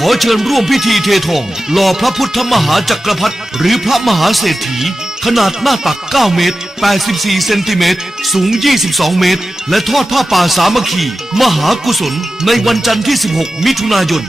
ขอเชิญร่วมพิธีเททองหล่อพระพุทธมหาจักรพรรดิหรือพระมหาเศรษฐี ขนาดหน้าตัก 9 เมตร 84 เซนติเมตร สูง 22 เมตร และทอดผ้าป่าสามัคคี มหากุศล ในวันจันทร์ที่ 16 มิถุนายน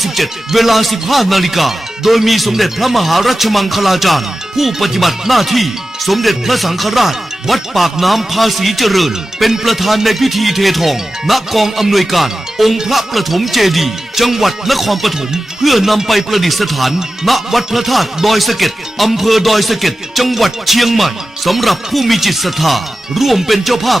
2557 เวลา 15 นาฬิกา โดยมีสมเด็จพระมหารัชมังคลาจารย์ ผู้ปฏิบัติหน้าที่ สมเด็จพระสังฆราช วัดปากน้ำภาษีเจริญ เป็นประธานในพิธีเททอง ณกองอำนวยการ องค์พระประถมเจดี จังหวัดนครปฐมเพื่อนำไปประดิษฐาน ณวัดพระธาตุดอยสะเก็ดอำเภอดอยสะเก็ดจังหวัดเชียงใหม่สำหรับผู้มีจิตศรัทธาร่วมเป็นเจ้าภาพ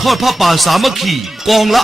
ทอดผ้าป่าสามัคคีกองละ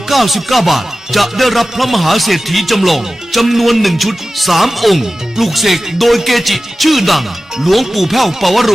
999 บาท จะได้รับพระมหาเศรษฐีจำลองจำนวนหนึ่งชุด 3 องค์ ปลูกเสกโดยเกจิ ชื่อดัง หลวงปู่แพ้วปวโร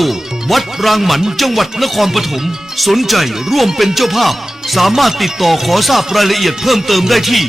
วัดรางหมันจังหวัดนครปฐมสนใจร่วมเป็นเจ้าภาพ สามารถติดต่อขอทราบรายละเอียดเพิ่มเติมได้ที่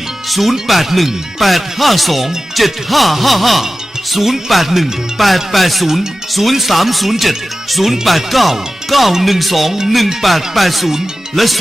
081 852 7555 081 880 0307 089 912 1880 และ 089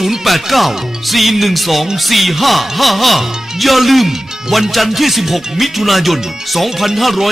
412 4555 อย่าลืม วันจันทร์ที่ 16 มิถุนายน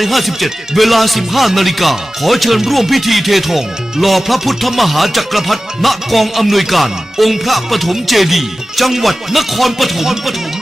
2557 เวลา 15 นาฬิกา ขอเชิญร่วมพิธีเททอง หล่อพระพุทธมหาจักรพรรดิณกองอำนวยการ องค์พระปฐมเจดีย์จังหวัดนครปฐมปฐม